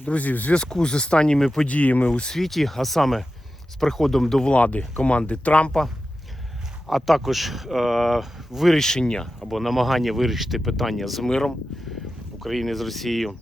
Друзі, в зв'язку з останніми подіями у світі, а саме з приходом до влади команди Трампа, а також е, вирішення або намагання вирішити питання з миром України з Росією.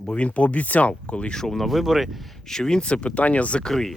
Бо він пообіцяв, коли йшов на вибори, що він це питання закриє.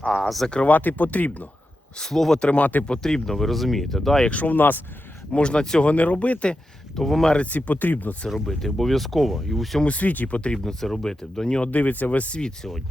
А закривати потрібно. Слово тримати потрібно, ви розумієте. Да? Якщо в нас можна цього не робити, то в Америці потрібно це робити обов'язково. І у всьому світі потрібно це робити. До нього дивиться весь світ сьогодні.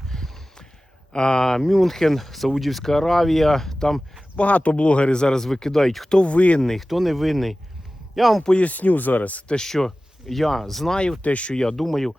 А, Мюнхен, Саудівська Аравія, там багато блогерів зараз викидають, хто винний, хто не винний. Я вам поясню зараз те, що я знаю, те, що я думаю.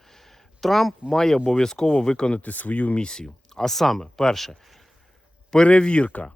Трамп має обов'язково виконати свою місію. А саме, перше, перевірка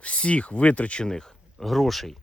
всіх витрачених грошей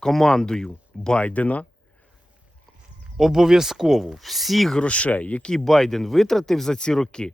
командою Байдена. Обов'язково всіх грошей, які Байден витратив за ці роки,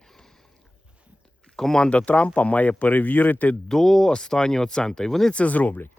команда Трампа має перевірити до останнього цента. І вони це зроблять.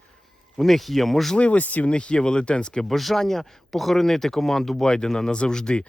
У них є можливості, в них є велетенське бажання похоронити команду Байдена назавжди.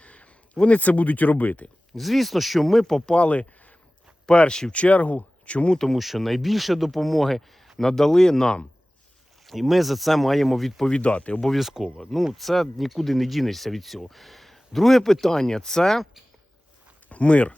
Вони це будуть робити. Звісно, що ми попали перші в чергу. Чому? Тому що найбільше допомоги надали нам. І ми за це маємо відповідати обов'язково. Ну, це нікуди не дінешся від цього. Друге питання це мир.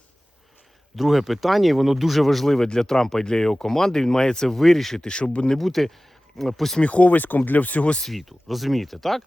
Друге питання, і воно дуже важливе для Трампа і для його команди. Він має це вирішити, щоб не бути е, посміховиськом для всього світу. Розумієте, так?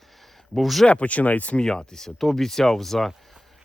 Бо вже починають сміятися. То обіцяв за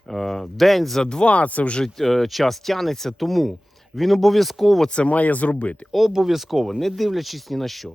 е, день, за два, це вже е, час тянеться. Тому він обов'язково це має зробити. Обов'язково, не дивлячись ні на що.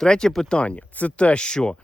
Третє питання це те, що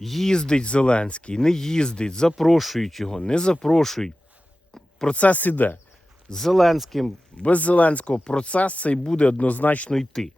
їздить Зеленський, не їздить, запрошують його, не запрошують. Процес іде. З Зеленським, без Зеленського процес цей буде однозначно йти.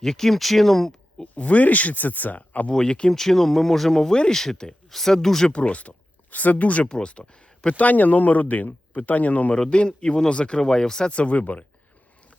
Яким чином вирішиться це, або яким чином ми можемо вирішити, все дуже просто. Все дуже просто. Питання номер один. Питання номер один, і воно закриває все це вибори.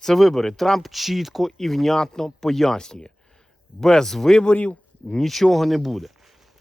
Це вибори. Трамп чітко і внятно пояснює. Без виборів нічого не буде.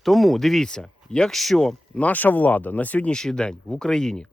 Тому дивіться, якщо наша влада на сьогоднішній день в Україні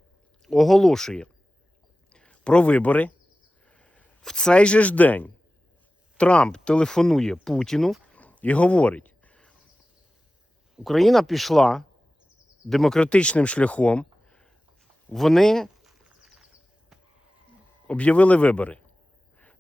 оголошує про вибори, в цей же ж день Трамп телефонує Путіну і говорить: Україна пішла демократичним шляхом, вони об'явили вибори.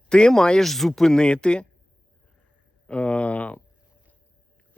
Ти маєш зупинити е,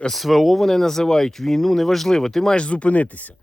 СВО, вони називають війну, неважливо, ти маєш зупинитися.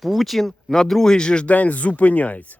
Путін на другий же ж день зупиняється.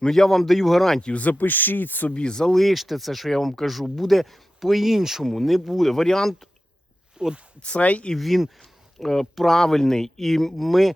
Ну я вам даю гарантію, запишіть собі, залиште це, що я вам кажу. Буде по-іншому, не буде. Варіант цей і він е, правильний, і ми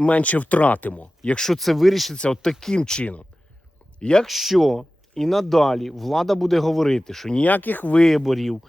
менше втратимо, якщо це вирішиться от таким чином. Якщо і надалі влада буде говорити, що ніяких виборів,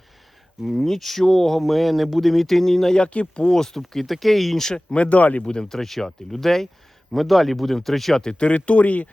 нічого, ми не будемо йти ні на які поступки і таке інше, ми далі будемо втрачати людей, ми далі будемо втрачати території,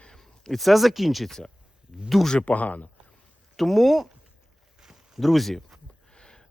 і це закінчиться дуже погано. Тому, друзі,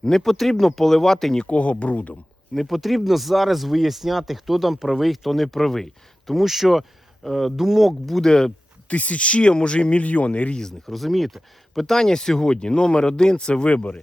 не потрібно поливати нікого брудом. Не потрібно зараз виясняти, хто там правий, хто не правий. Тому що е, думок буде тисячі, а може і мільйони різних. Розумієте? Питання сьогодні номер один це вибори.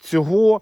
Цього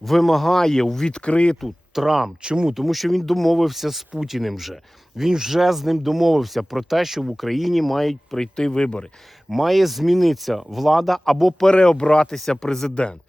вимагає у відкриту Трамп. Чому? Тому що він домовився з Путіним вже. Він вже з ним домовився про те, що в Україні мають прийти вибори. Має змінитися влада або переобратися президент.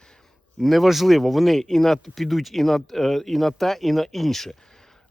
Неважливо, вони і на підуть і на, е, і на те, і на інше.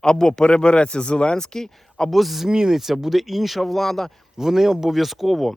Або перебереться Зеленський, або зміниться, буде інша влада. Вони обов'язково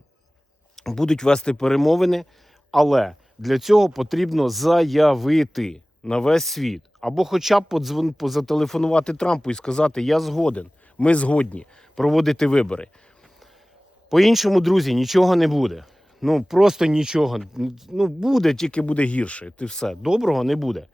будуть вести перемовини, але для цього потрібно заявити на весь світ. Або хоча б подзвон, позателефонувати Трампу і сказати: Я згоден, ми згодні проводити вибори. По-іншому, друзі, нічого не буде. Ну просто нічого. Ну буде, тільки буде гірше. Ти все доброго не буде.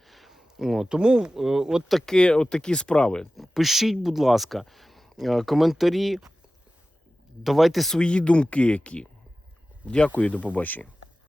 О, тому е, от, такі, от такі справи. Пишіть, будь ласка, е, коментарі. Давайте свої думки які. Дякую, до побачення.